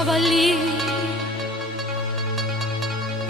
stava lì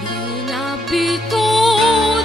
in abito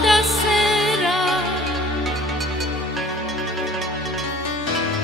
da sera,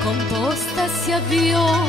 composta si avviò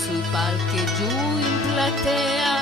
sui palchi giù in platea.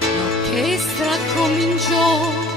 L'orchestra cominciò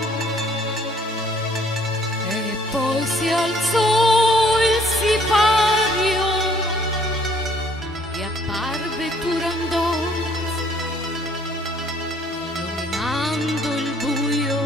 si alzò il sipario e apparve Turandot illuminando il buio.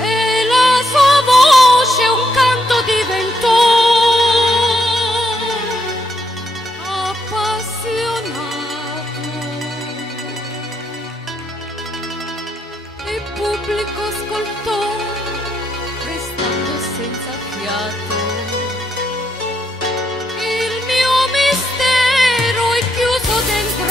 E la sua voce un canto diventò appassionato. Il pubblico ascoltò a.